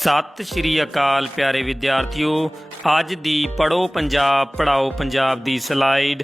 ਸਤਿ ਸ਼੍ਰੀ ਅਕਾਲ ਪਿਆਰੇ ਵਿਦਿਆਰਥੀਓ। ਅੱਜ ਦੀ ਪੜੋ ਪੰਜਾਬ ਪੜਾਓ ਪੰਜਾਬ ਦੀ ਸਲਾਈਡ।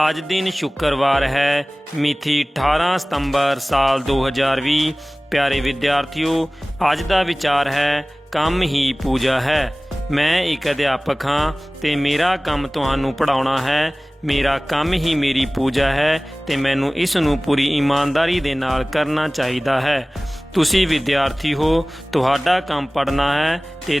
ਅੱਜ ਦਿਨ ਸ਼ੁੱਕਰਵਾਰ ਹੈ ਮਿਤੀ 18 ਸਤੰਬਰ ਸਾਲ 2020 ਪਿਆਰੇ ਵਿਦਿਆਰਥੀਓ, ਅੱਜ ਦਾ ਵਿਚਾਰ ਹੈ, ਕੰਮ ਹੀ ਪੂਜਾ ਹੈ। ਮੈਂ ਇੱਕ ਅਧਿਆਪਕ ਹਾਂ ਤੇ ਮੇਰਾ ਕੰਮ ਤੁਹਾਨੂੰ ਪੜਾਉਣਾ ਹੈ। ਮੇਰਾ ਕੰਮ ਹੀ ਮੇਰੀ ਪੂਜਾ ਹੈ ਤੇ ਮੈਨੂੰ ਇਸ ਨੂੰ ਪੂਰੀ ਇਮਾਨਦਾਰੀ ਦੇ ਨਾਲ ਕਰਨਾ ਚਾਹੀਦਾ ਹੈ। ਤੁਸੀਂ ਵਿਦਿਆਰਥੀ ਹੋ, ਤੁਹਾਡਾ ਕੰਮ ਪੜ੍ਹਨਾ ਹੈ ਤੇ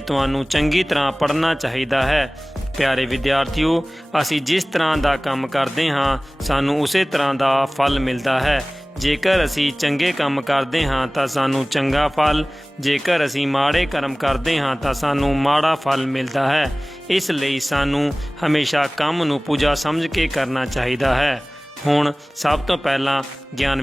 ਤੁਹਾਨੂੰ ਚੰਗੀ ਤਰ੍ਹਾਂ ਪੜ੍ਹਨਾ ਚਾਹੀਦਾ ਹੈ। ਪਿਆਰੇ ਵਿਦਿਆਰਥੀਓ, ਅਸੀਂ ਜਿਸ ਤਰ੍ਹਾਂ ਦਾ ਕੰਮ ਕਰਦੇ ਹਾਂ, ਸਾਨੂੰ ਉਸੇ ਤਰ੍ਹਾਂ ਦਾ ਫਲ ਮਿਲਦਾ ਹੈ। ਜੇਕਰ ਅਸੀਂ ਚੰਗੇ ਕੰਮ ਕਰਦੇ ਹਾਂ, ਤਾਂ ਸਾਨੂੰ ਚੰਗਾ ਫਲ। ਜੇਕਰ ਅਸੀਂ ਮਾੜੇ ਕਰਮ ਕਰਦੇ ਹਾਂ, ਤਾਂ ਸਾਨੂੰ ਮਾੜਾ ਫਲ ਮਿਲਦਾ ਹੈ। ਇਸ ਲਈ ਸਾਨੂੰ ਹਮੇਸ਼ਾ ਕੰਮ ਨੂੰ ਪੂਜਾ ਸਮਝ ਕੇ ਕਰਨਾ ਚਾਹੀਦਾ ਹੈ। ਹੁਣ ਸਭ ਤੋਂ ਪਹਿਲਾਂ ਗਿਆਨ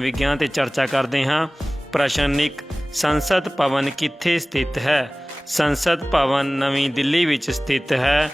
ਵਿਗਿਆਨ ਤੇ ਚਰਚਾ ਕਰਦੇ ਹਾਂ। ਪ੍ਰਸ਼ਨਿਕ ਸੰਸਦ ਭਵਨ ਕਿੱਥੇ ਸਥਿਤ ਹੈ? ਸੰਸਦ ਭਵਨ ਨਵੀਂ ਦਿੱਲੀ ਵਿੱਚ ਸਥਿਤ ਹੈ।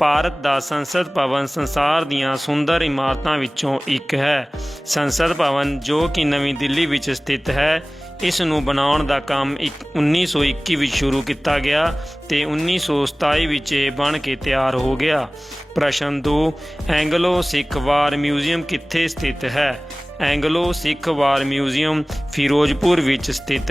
ਭਾਰਤ ਦਾ ਸੰਸਦ ਭਵਨ ਸੰਸਾਰ ਦੀਆਂ ਸੁੰਦਰ ਇਮਾਰਤਾਂ ਵਿੱਚੋਂ ਇੱਕ ਹੈ। ਸੰਸਦ ਭਵਨ ਜੋ ਕਿ ਨਵੀਂ ਦਿੱਲੀ ਵਿੱਚ ਸਥਿਤ ਹੈ। ਇਸ ਨੂੰ ਬਣਾਉਣ ਦਾ ਕੰਮ ਇੱਕ 1921 ਵਿੱਚ ਸ਼ੁਰੂ ਕੀਤਾ ਗਿਆ ਤੇ 1927 ਵਿੱਚ ਇਹ ਬਣ ਕੇ ਤਿਆਰ ਹੋ ਗਿਆ। ਪ੍ਰਸ਼ਨ 2 ਐਂਗਲੋ ਸਿੱਖ ਵਾਰ ਮਿਊਜ਼ੀਅਮ ਕਿੱਥੇ ਸਥਿਤ ਹੈ? Anglo Sikh war museum Firozpur ਵਿੱਚ ਸਥਿਤ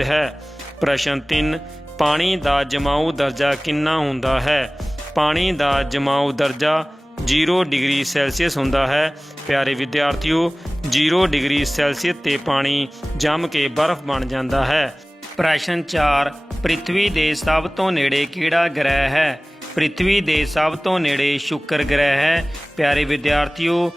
ਹੈ। ਪ੍ਰਸ਼ਨ 3 ਪਾਣੀ ਦਾ ਜਮਾਊ ਦਰਜਾ ਕਿੰਨਾ ਹੁੰਦਾ ਹੈ? ਪਾਣੀ ਦਾ ਜਮਾਊ ਦਰਜਾ 0 ਡਿਗਰੀ ਸੈਲਸੀਅਸ ਹੁੰਦਾ ਹੈ। ਪਿਆਰੇ ਵਿਦਿਆਰਥੀਓ 0 ਡਿਗਰੀ ਸੈਲਸੀਅਸ ਤੇ ਪਾਣੀ ਜੰਮ ਕੇ ਬਰਫ਼ ਬਣ ਜਾਂਦਾ ਹੈ। ਪ੍ਰਸ਼ਨ 4 ਪ੍ਰਿਥਵੀ ਦੇ ਸਭ ਤੋਂ ਨੇੜੇ ਕਿਹੜਾ ਗ੍ਰਹਿ ਹੈ? ਪ੍ਰਿਥਵੀ ਦੇ ਸਭ ਤੋਂ ਨੇੜੇ ਸ਼ੁੱਕਰ ਗ੍ਰਹਿ ਹੈ। ਪਿਆਰੇ ਵਿਦਿਆਰਥੀਓ,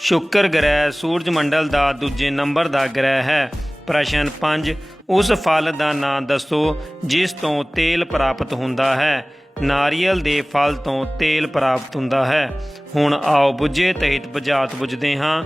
ਸ਼ੁੱਕਰ ਗ੍ਰਹਿ ਸੂਰਜ ਮੰਡਲ ਦਾ ਦੂਜੇ ਨੰਬਰ ਦਾ ਗ੍ਰਹਿ ਹੈ। ਪ੍ਰਸ਼ਨ 5 ਉਸ ਫਲ ਦਾ ਨਾਂ ਦੱਸੋ, ਜਿਸ ਤੋਂ ਤੇਲ ਪ੍ਰਾਪਤ ਹੁੰਦਾ ਹੈ। ਨਾਰੀਅਲ ਦੇ ਫਲ ਤੋਂ ਤੇਲ ਪ੍ਰਾਪਤ ਹੁੰਦਾ ਹੈ। ਹੁਣ ਆਓ ਬੁੱਝੇ ਤਹਿਤ ਬੁਝਾਤ ਬੁੱਝਦੇ ਹਾਂ।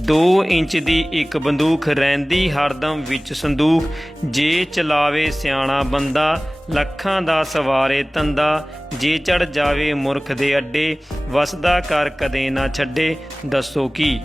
2 ਇੰਚ ਦੀ ਇੱਕ ਬੰਦੂਕ ਰਹਿੰਦੀ ਹਰਦਮ ਵਿੱਚ ਸੰਦੂਕ ਜੇ ਚਲਾਵੇ ਸਿਆਣਾ ਬੰਦਾ, ਲੱਖਾਂ ਦਾ ਸਵਾਰੇ ਤੰਦਾ ਜੇ ਚੜ ਜਾਵੇ ਮੁਰਖ ਦੇ ਅੱਡੇ, ਵਸਦਾ ਕਰ ਕਦੇ ਨਾ ਛੱਡੇ, ਦੱਸੋ ਕੀ?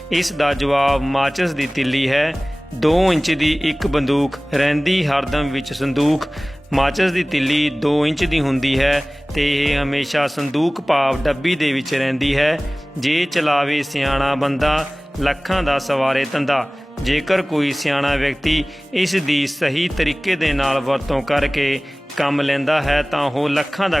ਇਸ ਦਾ ਜਵਾਬ ਮਾਚਸ ਦੀ ਤਿੱਲੀ ਹੈ। 2 ਇੰਚ ਦੀ ਇੱਕ ਬੰਦੂਕ ਰਹਿੰਦੀ ਹਰਦਮ ਵਿੱਚ ਸੰਦੂਕ ਮਾਚਸ ਦੀ ਤਿੱਲੀ 2 ਇੰਚ ਦੀ ਹੁੰਦੀ ਹੈ ਤੇ ਇਹ ਹਮੇਸ਼ਾ ਸੰਦੂਕ ਭਾਵ ਡੱਬੀ ਦੇ ਵਿੱਚ ਰਹਿੰਦੀ ਹੈ। ਜੇ ਚਲਾਵੇ ਸਿਆਣਾ ਬੰਦਾ, ਲੱਖਾਂ ਦਾ ਸਵਾਰੇ ਤੰਦਾ ਜੇਕਰ ਕੋਈ ਸਿਆਣਾ ਵਿਅਕਤੀ ਇਸ ਦੀ ਸਹੀ ਤਰੀਕੇ ਦੇ ਨਾਲ ਵਰਤੋਂ ਕਰਕੇ ਕੰਮ ਲੈਂਦਾ ਹੈ ਤਾਂ ਉਹ ਲੱਖਾਂ ਦਾ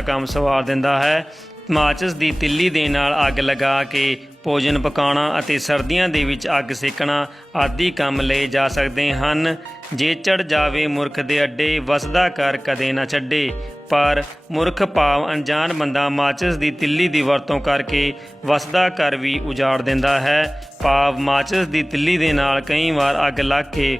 ਕੰਮ ਸਵਾਰ ਦਿੰਦਾ ਹੈ। ਮਾਚਸ ਦੀ ਤਿੱਲੀ ਦੇ ਨਾਲ ਅੱਗ ਲਗਾ ਕੇ ਭੋਜਨ ਪਕਾਉਣਾ ਅਤੇ ਸਰਦੀਆਂ ਦੇ ਵਿੱਚ ਅੱਗ ਸੇਕਣਾ ਆਦਿ ਕੰਮ ਲਏ ਜਾ ਸਕਦੇ ਹਨ। ਜੇ ਚੜ ਜਾਵੇ ਮੁਰਖ ਦੇ ਅੱਡੇ, ਵਸਦਾ ਕਰ ਕਦੇ ਨਾ ਛੱਡੇ। ਪਰ ਮੁਰਖ ਭਾਵ ਅਣਜਾਣ ਬੰਦਾ ਮਾਚਸ ਦੀ ਤਿੱਲੀ ਦੀ ਵਰਤੋਂ ਕਰਕੇ ਵਸਦਾ ਕਰ ਵੀ ਉਜਾੜ ਦਿੰਦਾ ਹੈ। ਭਾਵ ਮਾਚਸ ਦੀ ਤਿੱਲੀ ਦੇ ਨਾਲ ਕਈ ਵਾਰ ਅੱਗ ਲੱਗ ਕੇ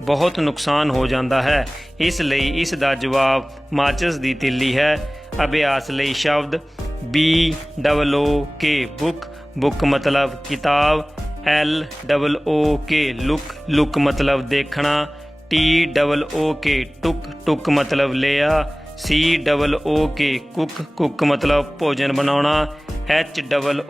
ਬਹੁਤ ਨੁਕਸਾਨ ਹੋ ਜਾਂਦਾ ਹੈ। ਇਸ ਲਈ ਇਸ ਦਾ ਜਵਾਬ ਮਾਚਸ ਦੀ ਤਿੱਲੀ ਹੈ। ਅਭਿਆਸ ਲਈ ਸ਼ਬਦ B double O K book book ਮਤਲਬ ਕਿਤਾਬ. L double O K look look ਮਤਲਬ ਦੇਖਣਾ. ਟੀ ਡਬਲ ਓ ਕੇ ਟੁਕ ਟੁਕ ਮਤਲਬ ਲਿਆ. C double O K cook cook ਮਤਲਬ ਭੋਜਨ ਬਣਾਉਣਾ। H double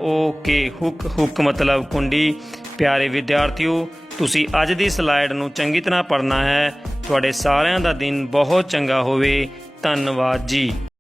O K hook hook ਮਤਲਬ ਕੁੰਡੀ। ਪਿਆਰੇ ਵਿਦਿਆਰਥੀਓ, ਤੁਸੀਂ ਅੱਜ ਦੀ ਸਲਾਈਡ ਨੂੰ ਚੰਗੀ ਤਰ੍ਹਾਂ ਪੜ੍ਹਨਾ ਹੈ। ਤੁਹਾਡੇ ਸਾਰਿਆਂ ਦਾ ਦਿਨ ਬਹੁਤ ਚੰਗਾ ਹੋਵੇ। ਧੰਨਵਾਦ ਜੀ।